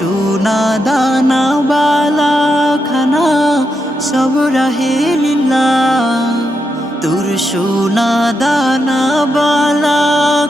সোনা দানা বালা খানা সব রাহে লীলা। তোর সোনা দানা বালা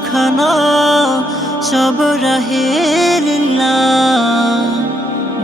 খানা সব রাহে লীলা।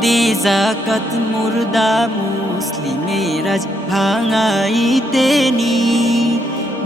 দে জাকাত মুর্দা মুসলিমেরাজ ভাঙাইতে নি।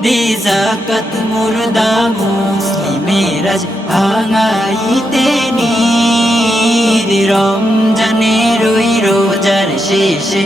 দে জাকাত মুর্দা মুসলিমেরাজ ভাঙাইতে নি। রমজানের ওই রোজার শেষে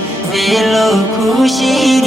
এলো খুশির।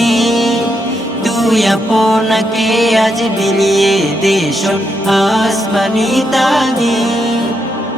তুই আপনাকে আজ বিলিয়ে দেশন আসমানি তাগি।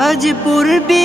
আজ পূর্বে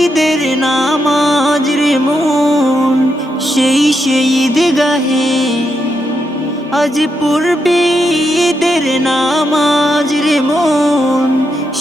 ঈদের নামাজ রে মন, সেই সেই ঈদ গাহে আজ পূর্বে ঈদের নামাজ রে মন,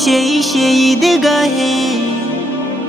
সেই সেই ঈদ গাহে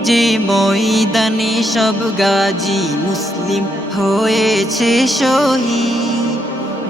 যে ময়দানে সব গাজী মুসলিম হয়েছে শহীদ।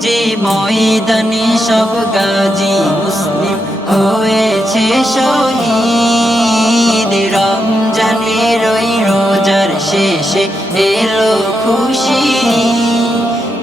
যে ময়দানে সব গাজী মুসলিম হয়েছে শহীদ। রমজানের ওই রোজার শেষে এলো খুশি।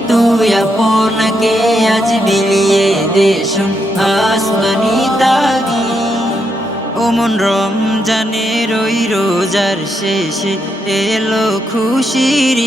তুই আপনাকে আজ বিলিয়ে দেশুন আসমানি তাগি ওমন রমজানের ওই রোজার শেষে এলো খুশির।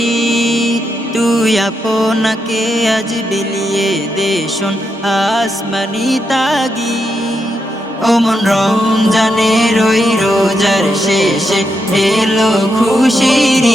তুই আপনাকে আজ বিলিয়ে দেশন আসমানি তাগি ওমন রমজানের ওই রোজার শেষে এলো খুশির।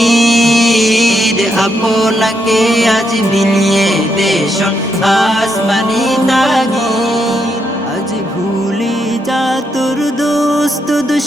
আপনাকে আজ বিলিয়ে দেশন আসমানি তাগি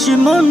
দুশ্মন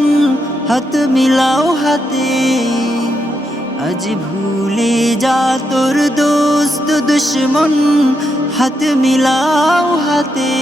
হাত মিলাও হাতে আজ ভুলে যা তোর দোস্ত দুশ্মন হাত মিলাও হাতে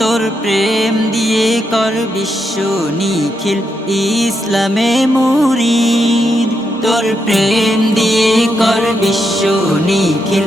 তোর প্রেম দিয়ে কর বিশ্ব নিখিল ইসলামে মুরিদ তোর প্রেম দিয়ে কর বিশ্ব নিখিল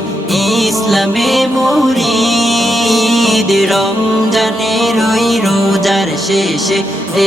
ইসলামে মুরিদ রমজানের ওই রোজার শেষে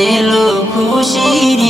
এলো খুশির।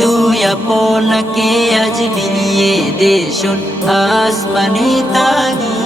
তুই আপনাকে আজ বিলিয়ে দেশুন আসমানি তাগি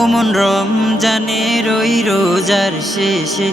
ওমন রমজানের ওই রোজার শেষে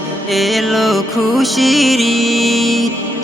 এলো খুশির।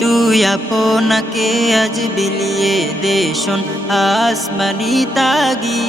তুই আপনাকে আজ বিলিয়ে দেশুন আসমানি তাগি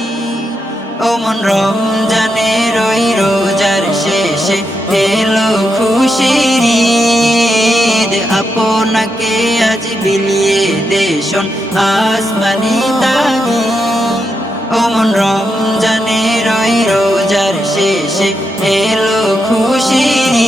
ওমন রমজানের আপনাকে আজ বিলিয়ে দেশন আসমানি তাগি অমন রমজানে রয় রোজার শেষে এলো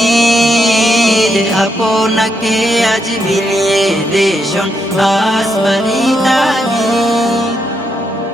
ঈদ। আপনাকে আজ বিলিয়ে দেশন আসমানি